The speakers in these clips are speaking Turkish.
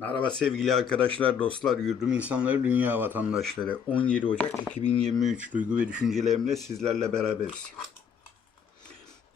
Merhaba sevgili arkadaşlar, dostlar, yurdum insanları, dünya vatandaşları. 17 Ocak 2023 duygu ve düşüncelerimle sizlerle beraberiz.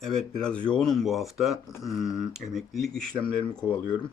Evet biraz yoğunum bu hafta. Hmm, emeklilik işlemlerimi kovalıyorum.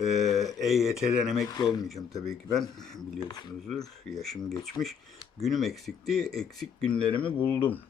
Ee, EYT'den emekli olmayacağım tabii ki ben. Biliyorsunuzdur yaşım geçmiş. Günüm eksikti. Eksik günlerimi buldum.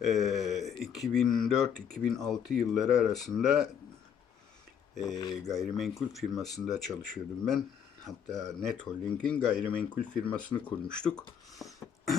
Ee, 2004-2006 yılları arasında e, gayrimenkul firmasında çalışıyordum ben. Hatta Net Holding'in gayrimenkul firmasını kurmuştuk.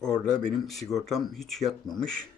Orada benim sigortam hiç yatmamış.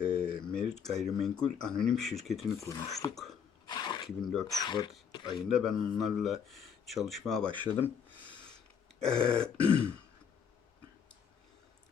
E, Merit Gayrimenkul Anonim Şirketi'ni kurmuştuk. 2004 Şubat ayında ben onlarla çalışmaya başladım. E,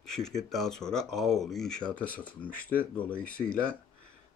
şirket daha sonra Ağoğlu İnşaat'a satılmıştı. Dolayısıyla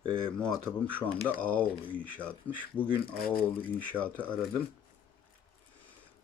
e, muhatabım şu anda Ağoğlu İnşaat'mış. Bugün Ağoğlu İnşaat'ı aradım.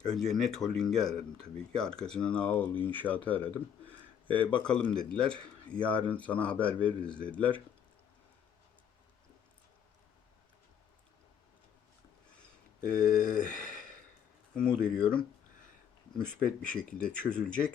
Önce Net Holding'i aradım tabii ki. Arkasından Ağoğlu İnşaat'ı aradım. E, bakalım dediler. Yarın sana haber veririz dediler. E, umut ediyorum. Müspet bir şekilde çözülecek.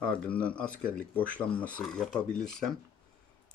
Ardından askerlik boşlanması yapabilirsem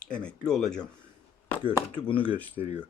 emekli olacağım. Görüntü bunu gösteriyor.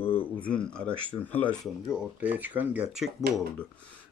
Ee, Uzun araştırmalar sonucu ortaya çıkan gerçek bu oldu.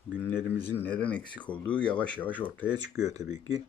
Günlerimizin neden eksik olduğu yavaş yavaş ortaya çıkıyor tabii ki.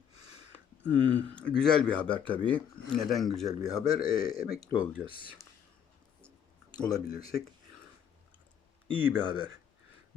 Hmm, güzel bir haber tabii. Neden güzel bir haber? E, emekli olacağız. Olabilirsek. İyi bir haber.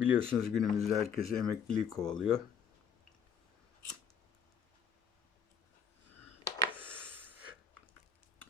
Biliyorsunuz günümüzde herkes emekliliği kovalıyor.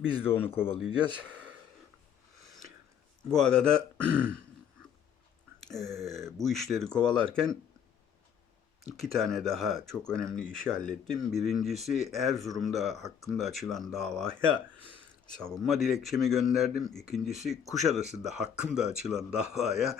Biz de onu kovalayacağız. Bu arada eee, bu işleri kovalarken iki tane daha çok önemli işi hallettim. Birincisi Erzurum'da hakkında açılan davaya savunma dilekçemi gönderdim. İkincisi Kuşadası'nda hakkımda açılan davaya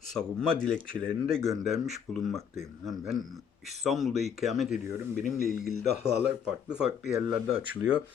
savunma dilekçelerini de göndermiş bulunmaktayım. Ben İstanbul'da ikamet ediyorum. Benimle ilgili davalar farklı farklı yerlerde açılıyor.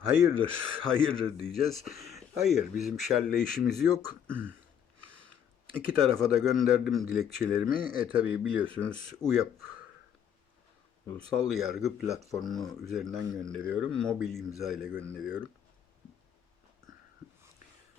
Hayırdır, hayırdır diyeceğiz. Hayır, bizim şerle işimiz yok. İki tarafa da gönderdim dilekçelerimi. E tabi biliyorsunuz UYAP Ulusal Yargı Platformu üzerinden gönderiyorum. Mobil imza ile gönderiyorum.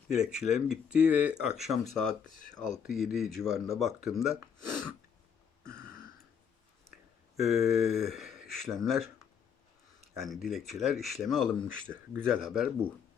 Dilekçelerim gitti ve akşam saat 6-7 civarında baktığımda eee, işlemler yani dilekçeler işleme alınmıştı. Güzel haber bu.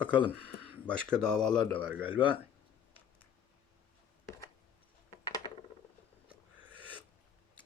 Bakalım. Başka davalar da var galiba.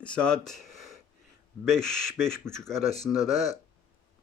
Saat 5-5.30 arasında da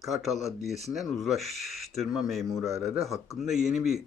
Kartal Adliyesi'nden uzlaştırma memuru aradı. Hakkında yeni bir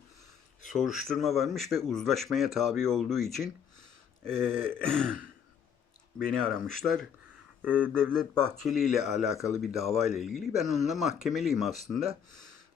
soruşturma varmış ve uzlaşmaya tabi olduğu için eee, beni aramışlar. Ee, Devlet Bahçeli ile alakalı bir dava ile ilgili. Ben onunla mahkemeliyim aslında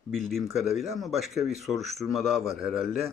bildiğim kadarıyla ama başka bir soruşturma daha var herhalde.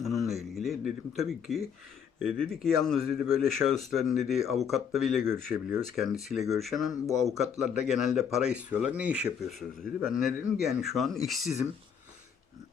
Onunla ilgili dedim tabii ki e, dedi ki yalnız dedi böyle şahısların dedi avukatlarıyla görüşebiliyoruz. Kendisiyle görüşemem. Bu avukatlar da genelde para istiyorlar. Ne iş yapıyorsunuz dedi. Ben ne dedim ki yani şu an işsizim.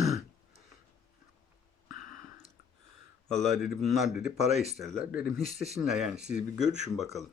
Vallahi dedi bunlar dedi para isterler. Dedim istesinler yani siz bir görüşün bakalım.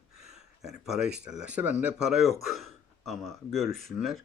Yani para isterlerse bende para yok. Ama görüşsünler.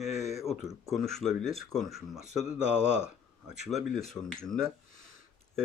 E, oturup konuşulabilir. Konuşulmazsa da dava açılabilir sonucunda. E,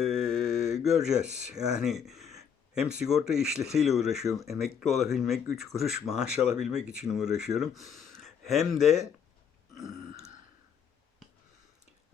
göreceğiz. Yani hem sigorta işleriyle uğraşıyorum. Emekli olabilmek, üç kuruş maaş alabilmek için uğraşıyorum. Hem de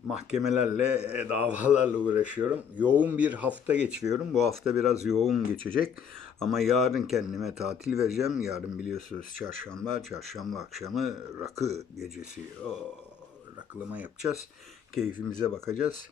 mahkemelerle, e, davalarla uğraşıyorum. Yoğun bir hafta geçiriyorum. Bu hafta biraz yoğun geçecek. Ama yarın kendime tatil vereceğim. Yarın biliyorsunuz çarşamba, çarşamba akşamı rakı gecesi. Oo, rakılama yapacağız. Keyfimize bakacağız.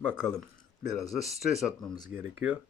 Bakalım. Biraz da stres atmamız gerekiyor.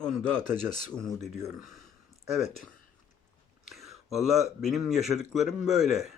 Onu da atacağız umut ediyorum. Evet. Valla benim yaşadıklarım böyle.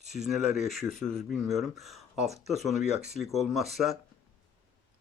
Siz neler yaşıyorsunuz bilmiyorum. Hafta sonu bir aksilik olmazsa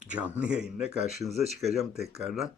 canlı yayında karşınıza çıkacağım tekrardan.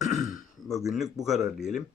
Bugünlük bu kadar diyelim.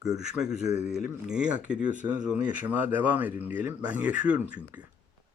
Görüşmek üzere diyelim. Neyi hak ediyorsanız onu yaşamaya devam edin diyelim. Ben yaşıyorum çünkü.